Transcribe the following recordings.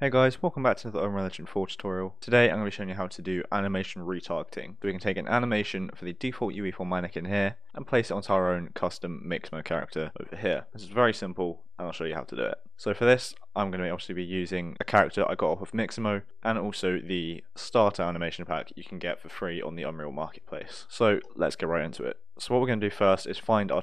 Hey guys, welcome back to the Unreal Engine 4 tutorial. Today I'm going to be showing you how to do animation retargeting. So we can take an animation for the default UE4 mannequin here and place it onto our own custom Mixamo character over here. This is very simple and I'll show you how to do it. So for this I'm going to obviously be using a character I got off of Mixamo and also the starter animation pack you can get for free on the Unreal Marketplace. So let's get right into it. So what we're going to do first is find our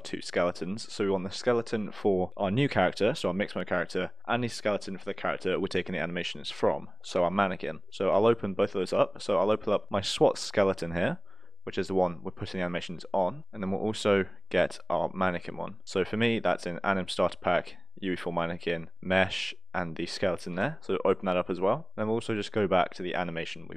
two skeletons. So we want the skeleton for our new character, so our Mixamo character, and the skeleton for the character we're taking the animations from, so our mannequin. So I'll open both of those up. So I'll open up my SWAT skeleton here, which is the one we're putting the animations on, and then we'll also get our mannequin one. So for me, that's an Anim Starter Pack, UE4 Mannequin, Mesh, and the skeleton there. So open that up as well. Then we'll also just go back to the animation we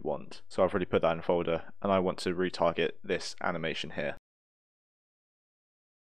want. So I've already put that in a folder, and I want to retarget this animation here.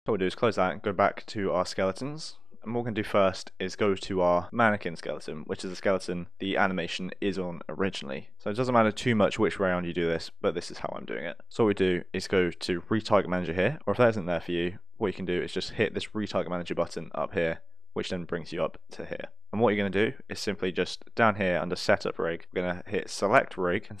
So what we'll do is close that and go back to our skeletons. And what we're going to do first is go to our mannequin skeleton, which is the skeleton the animation is on originally. So it doesn't matter too much which way around you do this, but this is how I'm doing it. So what we do is go to retarget manager here, or if that isn't there for you, what you can do is just hit this retarget manager button up here, which then brings you up to here. And what you're going to do is simply just down here under setup rig, we're going to hit select rig and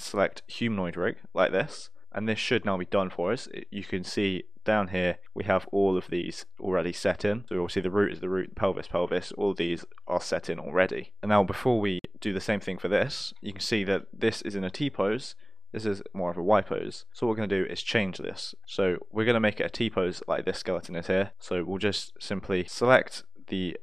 select humanoid rig like this and this should now be done for us. You can see down here we have all of these already set in. So obviously the root is the root, pelvis, pelvis, all these are set in already. And now before we do the same thing for this, you can see that this is in a T pose, this is more of a Y pose. So what we're going to do is change this. So we're going to make it a T pose like this skeleton is here. So we'll just simply select the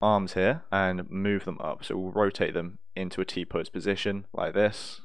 arms here and move them up. So we'll rotate them into a T pose position like this.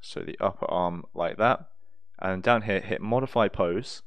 So the upper arm like that and down here hit modify pose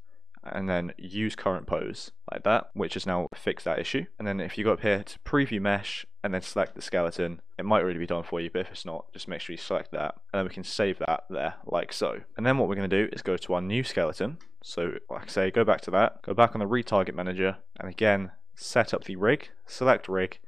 and then use current pose like that which has now fixed that issue. And then if you go up here to preview mesh and then select the skeleton it might already be done for you but if it's not just make sure you select that and then we can save that there like so. And then what we're going to do is go to our new skeleton. So like I say go back to that go back on the retarget manager and again set up the rig select rig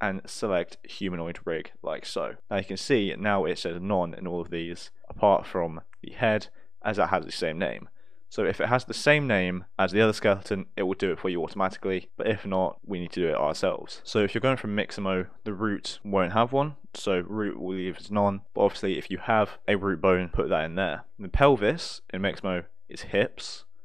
and select humanoid rig like so. Now you can see now it says none in all of these apart from the head as that has the same name. So if it has the same name as the other skeleton, it will do it for you automatically, but if not, we need to do it ourselves. So if you're going from Mixamo, the root won't have one, so root will leave as none, but obviously if you have a root bone, put that in there. The pelvis in Mixamo is hips,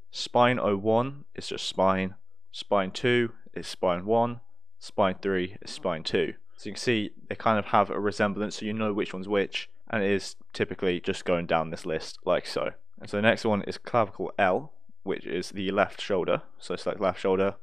spine 01 is just spine, spine 2 is spine 1, spine 3 is spine 2. So you can see they kind of have a resemblance, so you know which one's which, and it is typically just going down this list like so. And so the next one is clavicle L, which is the left shoulder. So select left shoulder.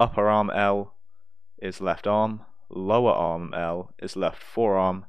Upper arm L is left arm. Lower arm L is left forearm.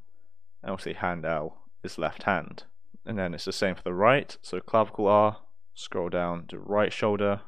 And obviously hand L is left hand. And then it's the same for the right. So clavicle R, scroll down to right shoulder.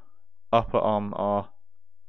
Upper arm R,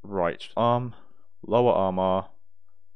right arm. Lower arm R,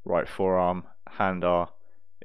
right forearm. Hand R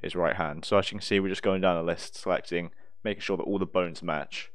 is right hand. So as you can see, we're just going down the list, selecting, making sure that all the bones match.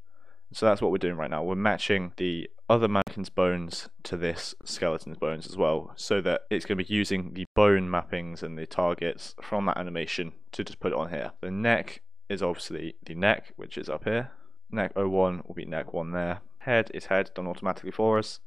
So that's what we're doing right now. We're matching the other mannequin's bones to this skeleton's bones as well, so that it's going to be using the bone mappings and the targets from that animation to just put it on here. The neck is obviously the neck, which is up here. Neck 01 will be neck 1 there. Head is head, done automatically for us.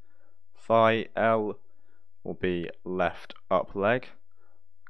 Thigh L will be left up leg.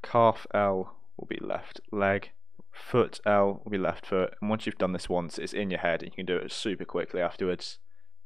Calf L will be left leg foot L will be left foot. And once you've done this once, it's in your head and you can do it super quickly afterwards.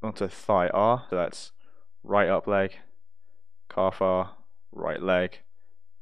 Onto thigh R, so that's right up leg, calf R, right leg,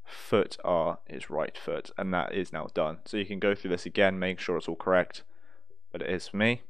foot R is right foot, and that is now done. So you can go through this again, make sure it's all correct, but it is for me.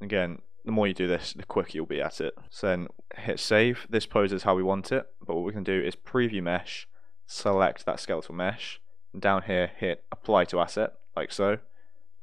Again, the more you do this, the quicker you'll be at it. So then hit save. This pose is how we want it, but what we can do is preview mesh, select that skeletal mesh, and down here hit apply to asset, like so,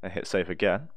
and hit save again.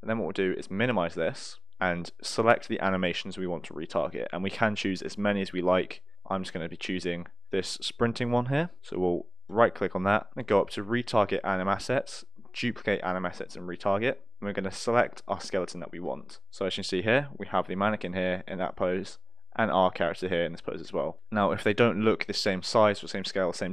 And then what we'll do is minimize this and select the animations we want to retarget. And we can choose as many as we like. I'm just going to be choosing this sprinting one here. So we'll right click on that and go up to retarget anim assets, duplicate anim assets and retarget. And we're going to select our skeleton that we want. So as you can see here, we have the mannequin here in that pose and our character here in this pose as well. Now if they don't look the same size or same scale, same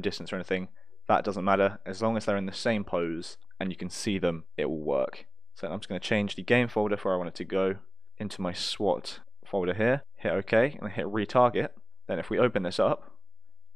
distance or anything, that doesn't matter. As long as they're in the same pose and you can see them, it will work. So I'm just going to change the game folder for where I want it to go into my SWAT folder here, hit OK, and hit retarget. Then if we open this up,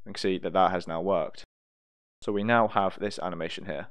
we can see that that has now worked. So we now have this animation here.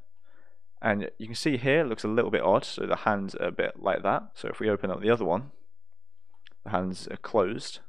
And you can see here it looks a little bit odd, so the hands are a bit like that. So if we open up the other one, the hands are closed.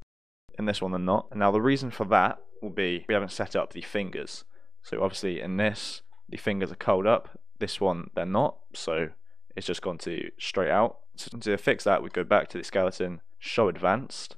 In this one they're not. And now the reason for that will be we haven't set up the fingers. So obviously in this, the fingers are curled up. This one they're not, so it's just gone to straight out. So to fix that, we go back to the skeleton, show advanced,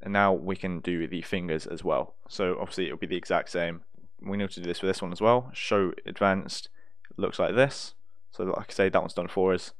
and now we can do the fingers as well. So obviously it'll be the exact same. We need to do this for this one as well. Show advanced looks like this. So like I say, that one's done for us.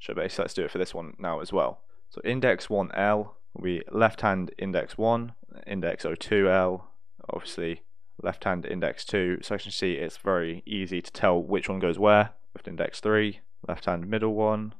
So basically let's do it for this one now as well. So index 1L will be left hand index 1, index 02L, obviously left hand index 2. So you can see it's very easy to tell which one goes where. Left index 3, left hand middle 1,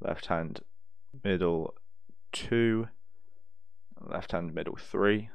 left hand middle 2, left hand middle 3,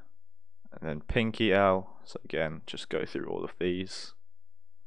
and then pinky L. So again, just go through all of these.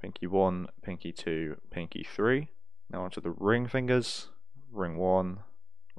Pinky 1, pinky 2, pinky 3. Now onto the ring fingers. Ring 1,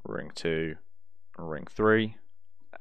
ring 2, ring 3,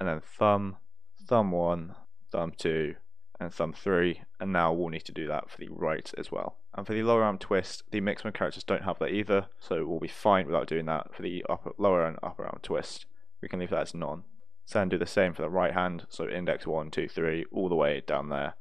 and then thumb, thumb 1, thumb 2, and thumb 3. And now we'll need to do that for the right as well. And for the lower arm twist, the mode characters don't have that either, so we'll be fine without doing that for the upper, lower and upper arm twist. We can leave that as none. So then do the same for the right hand, so index one two three all the way down there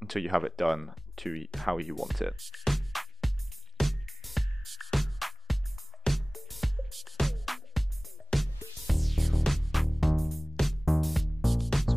until you have it done to how you want it.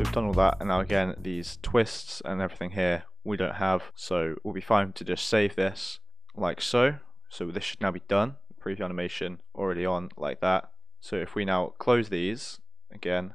We've done all that and now again these twists and everything here we don't have so we'll be fine to just save this like so. So this should now be done. Preview animation already on like that. So if we now close these again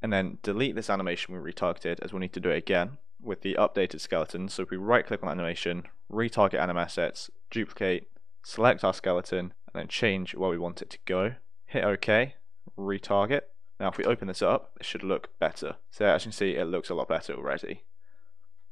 and then delete this animation we retargeted as we'll need to do it again with the updated skeleton. So if we right click on animation, retarget anim assets, duplicate, select our skeleton, and then change where we want it to go. Hit OK, retarget. Now if we open this up, it should look better. So as you can see, it looks a lot better already.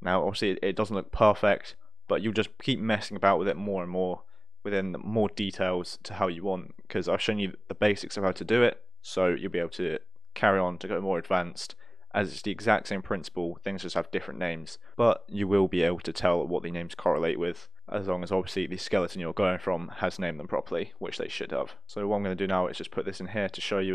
Now obviously it doesn't look perfect, but you'll just keep messing about with it more and more within more details to how you want because I've shown you the basics of how to do it so you'll be able to carry on to go more advanced as it's the exact same principle, things just have different names, but you will be able to tell what the names correlate with, as long as obviously the skeleton you're going from has named them properly, which they should have. So what I'm going to do now is just put this in here to show you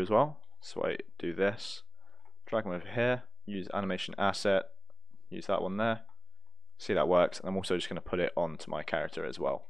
as well. So I do this, drag them over here, use animation asset, use that one there, see that works, and I'm also just going to put it onto my character as well.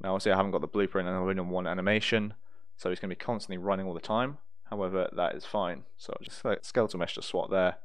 Now obviously I haven't got the blueprint and only on one animation, so it's going to be constantly running all the time, However, that is fine. So I'll just select skeletal mesh to swap there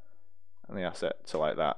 and the asset to like that.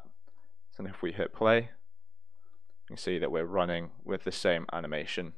So if we hit play, you can see that we're running with the same animation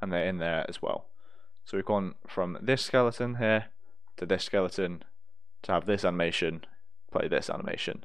and they're in there as well. So we've gone from this skeleton here to this skeleton to have this animation, play this animation,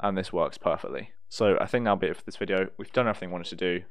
and this works perfectly. So I think that'll be it for this video. We've done everything we wanted to do.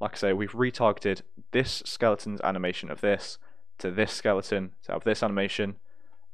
Like I say, we've retargeted this skeleton's animation of this to this skeleton to have this animation,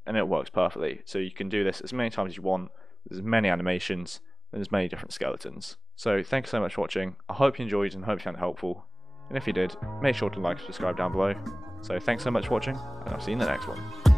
and it works perfectly. So you can do this as many times as you want. There's many animations and there's many different skeletons. So thanks so much for watching. I hope you enjoyed and hope you found it helpful. And if you did, make sure to like and subscribe down below. So thanks so much for watching, and I'll see you in the next one.